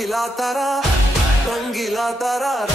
Longhi la tara, longhi la tara,